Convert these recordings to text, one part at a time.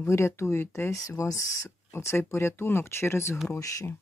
ви рятуєтесь, у вас оцей порятунок через гроші.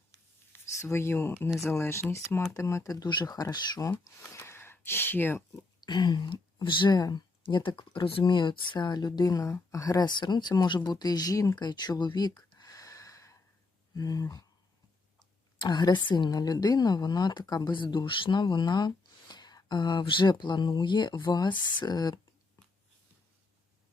Свою незалежність матимете дуже хорошо. Ще вже, я так розумію, ця людина агресор. Ну, це може бути і жінка, і чоловік. Агресивна людина, вона така бездушна, вона е, вже планує вас е,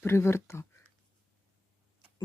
приверта...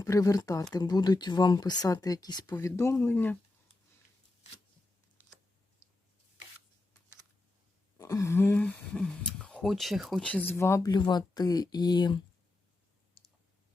привертати. Будуть вам писати якісь повідомлення. Угу. Хоче, хоче зваблювати і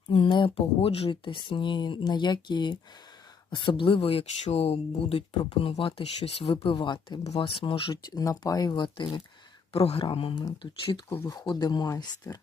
не погоджуйтесь ні на які, особливо якщо будуть пропонувати щось випивати, бо вас можуть напаювати програмами. Тут чітко виходить майстер.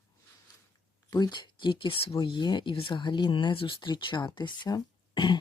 Пить тільки своє і взагалі не зустрічатися.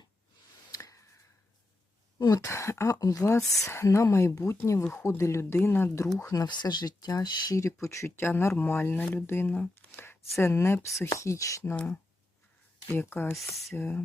От, а у вас на майбутнє виходить людина, друг на все життя, щирі почуття, нормальна людина. Це не психічна якась е,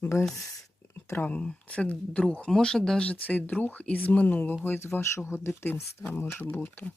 без травм. Це друг. Може, навіть цей друг із минулого, із вашого дитинства може бути.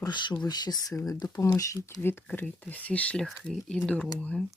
Прошу вищі сили, допоможіть відкрити всі шляхи і дороги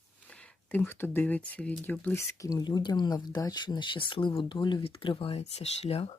тим, хто дивиться відео, близьким людям на вдачу, на щасливу долю відкривається шлях.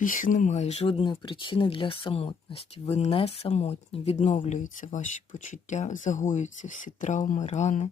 Більше немає жодної причини для самотності. Ви не самотні, відновлюються ваші почуття, загоюються всі травми, рани.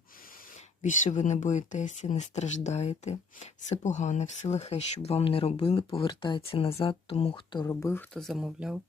Більше ви не боїтеся, не страждаєте. Все погане, все лихе, щоб вам не робили, повертається назад тому, хто робив, хто замовляв.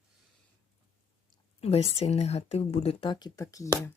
Весь цей негатив буде так і так і є.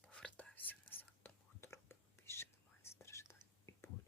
Повертайся назад тому, хто робив. Більше немає страждань і болю.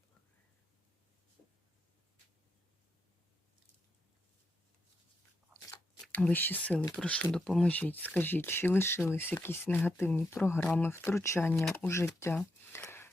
Вищі сили, прошу, допоможіть. Скажіть, чи лишились якісь негативні програми, втручання у життя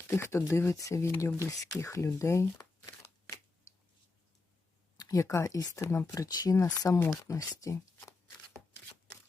тих, хто дивиться відео близьких людей? Яка істинна причина самотності,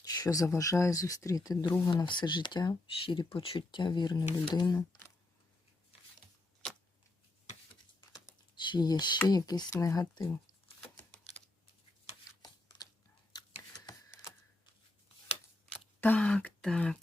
що заважає зустріти друга на все життя, щирі почуття, вірну людину? Чи є ще якийсь негатив? Так, так.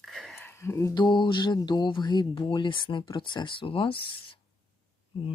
Дуже довгий болісний процес у вас.